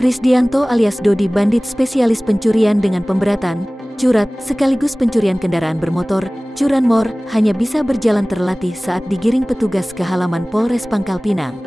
Krisdianto alias Dodi bandit spesialis pencurian dengan pemberatan, curat, sekaligus pencurian kendaraan bermotor, curanmor, hanya bisa berjalan terlatih saat digiring petugas ke halaman Polres Pangkal Pinang.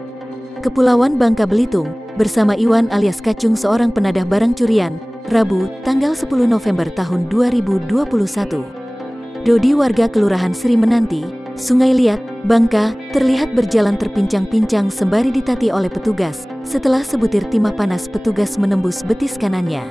Kepulauan Bangka Belitung, bersama Iwan alias Kacung seorang penadah barang curian, Rabu, tanggal 10 November tahun 2021. Dodi warga Kelurahan Sri Menanti, Sungai Liat, Bangka, terlihat berjalan terpincang-pincang sembari ditati oleh petugas, setelah sebutir timah panas petugas menembus betis kanannya.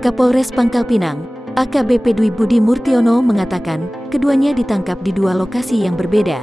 Kapolres Pangkal Pinang, AKBP Dwi Budi Murtiono mengatakan, keduanya ditangkap di dua lokasi yang berbeda.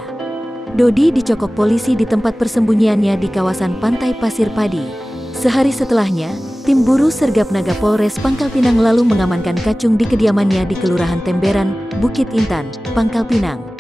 Dodi dicokok polisi di tempat persembunyiannya di kawasan Pantai Pasir Padi. Sehari setelahnya, Tim Buru Sergap Naga Polres Pangkal Pinang lalu mengamankan Kacung di kediamannya di Kelurahan Temberan, Bukit Intan, Pangkal Pinang.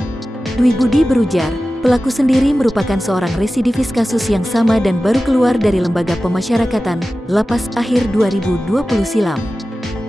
Dwi Budi berujar, pelaku sendiri merupakan seorang residivis kasus yang sama dan baru keluar dari lembaga pemasyarakatan, lapas akhir 2020 silam.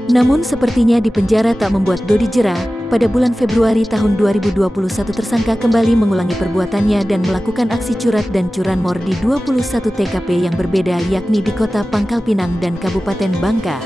Namun sepertinya di penjara tak membuat Dodi jerah, pada bulan Februari tahun 2021 tersangka kembali mengulangi perbuatannya dan melakukan aksi curat dan curanmor di 21 TKP yang berbeda yakni di kota Pangkal Pinang dan Kabupaten Bangka.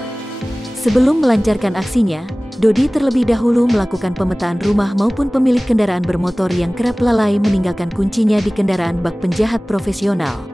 Sebelum melancarkan aksinya, Dodi terlebih dahulu melakukan pemetaan rumah maupun pemilik kendaraan bermotor yang kerap lalai meninggalkan kuncinya di kendaraan bak penjahat profesional.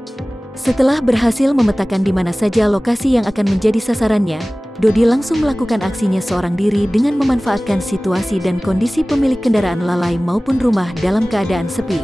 Setelah berhasil memetakan di mana saja lokasi yang akan menjadi sasarannya, Dodi langsung melakukan aksinya seorang diri dengan memanfaatkan situasi dan kondisi pemilik kendaraan lalai maupun rumah dalam keadaan sepi.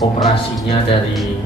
Operasinya dari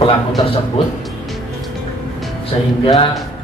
pelaku tersebut sehingga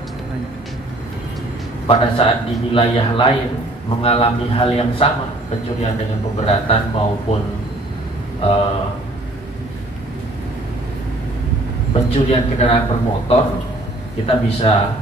pada saat di wilayah lain mengalami hal yang sama pencurian dengan pemberatan maupun uh, pencurian kendaraan bermotor kita bisa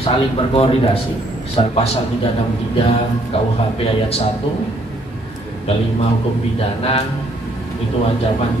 saling berkoordinasi. Pasal 363 KUHP ayat 1 kelima hukum pidana itu ancaman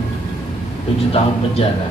7 tahun penjara.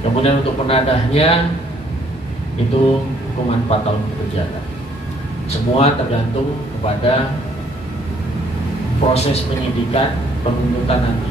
Kemudian untuk penadahnya itu hukuman 4 tahun penjara semua tergantung kepada proses penyidikan penuntutan nanti.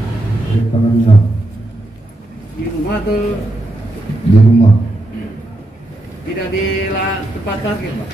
Di rumah atau? Di rumah tidak di tempat parkir pak?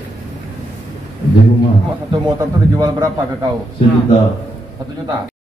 Di rumah. Satu motor itu dijual berapa ke kau? sejuta. Satu juta.